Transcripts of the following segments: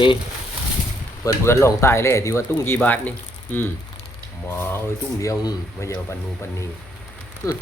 นี่เปิดเพื่อนลองตายเลยที่ว่าตุ้งกี่บาทนี่ อืมหมอเอ้ยตุ้งเดียวอืมไม่เยาปันนูปันนีอืม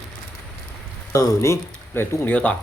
เออนี่เลยตุ้งเดียวต่อ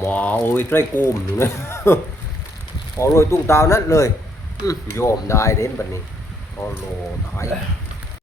หมอเอ้ยใจกูมอยู่นะพอโรยตุ้งตาวนั้นเลยอืมโยมได้เด่นปันนี้โอ้โหตาย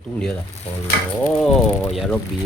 ตุ้งเดียวต่อโอ้โหอย่ารบบี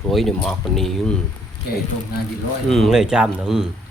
โรยเดี๋ยวหมอกปันนี้อืมแก่ตรงงานดีร้อย ừ lấy trăm nữa ừ phải lắm ừ. chứ mà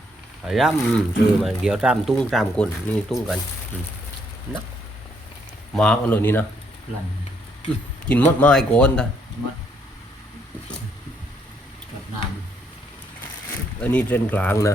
kiểu trăm tung trăm quần ni tung gần ừ. nắp mà con rồi ni nè หลัน chín mất mai của anh ta มัดกับน้ anh đi trên làng nè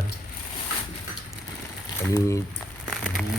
anh đi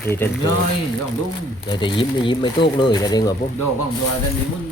đi ำ trên ย่อ chỗ ยย่องดุ้ง này thì dính dính mấy tốt nơi là đây ngập bốc โดกของตัวดันนี้มึน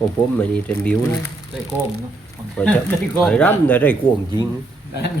rồi bắn bắn rồi đây đi ừ. Phô phốm mày đi trên biếu nữa ใส่โกมเนาะ phải chậm ใส่โกม phải lắm để đây cuồng chín นั่น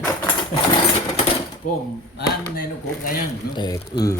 โกมอันในลูกโกมกันยัง Để, ừ.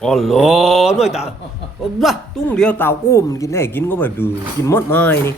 Ồ lô, nói tao Ồ bà, tung điêu tao cô mình kín này kín có phải từ kín mất mai đi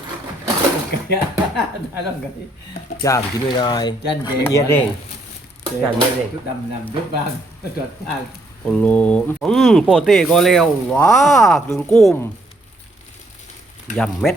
ได้ต้องกัน Chàm kín bên này จันเจ Nhiệt đi Chàm nhiệt đi ชุดดำดำชุดบางชุดบาง Ồ lô Ừ, bỏ tê có leo Quá, đường côm Dầm mét Mà ơi, muốn bóp tê này tí đi mà ชื่อเรา Ừ Trông côm, trông tung Nắc leo rồi Mày rô này rồi trả rồi mày rồi Tụi đéo đây rô gần đấy เรายินไม่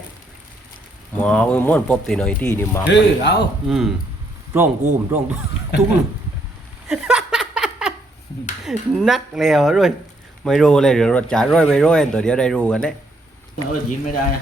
ได้นะ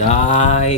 ได้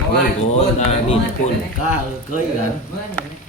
คนคนได้นี่คนกล้าเออเคยกัน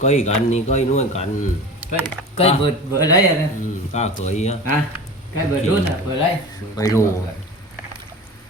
ก้อยกันนี่ก้อยนวดกันเคยเคยเบิดเบิดอะไรอะเนี่ยอืมกล้าเคยอะฮะเคยเบิดรุ่นอะเบิดอะไรไปดู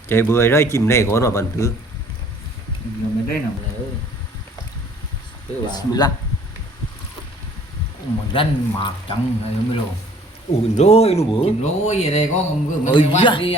ใจเบื่อได้จิ้มได้ก่อนว่าบันทึกยังไม่ได้หนังเลยคือว่าบิสมิลลาห์มันดันหมากจังอะไรไม่รู้อุ่น rồi nó bữa กินโรยอะไรก็คือมันเอ้ยว่าย่า เรีย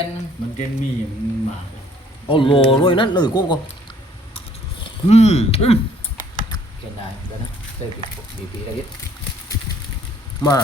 นมันจะมีมันหมาก ô lồ rồi nát lời cô con ừ ừ แค่ไหนกันนะได้ปีปีปีอะไร mà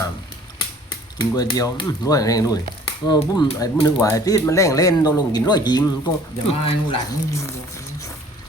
กินก๋วยเตี๋ยวอืมร้อยแรงด้วยเออผมไอ้มันนึกว่าไอ้ที่มันแรงเล่นต้องลงกินร้อยจริงก็อย่ามาหนูหลัง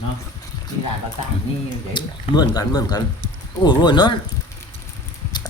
เนาะที่หลานประสานนี่เดี๋ยวเหมือนกันเหมือนกันโอ้ร้อยนั้น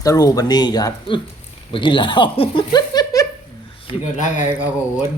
ตะรูบันนี้จัดอื้อไปกินเหล้ากินอะไรไงก็โหน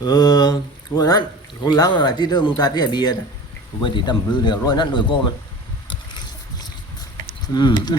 ừ rồi nát con lắng là tí đưa mùng ta tí là bia này bây thì tầm bự đều rồi nát rồi cô mà ừ ừ.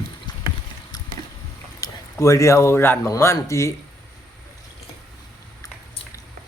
cuối điều ràn bằng man chị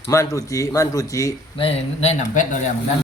man trụ chị man trụ chị ได้ได้นำเพชรเราเรียนมันดัน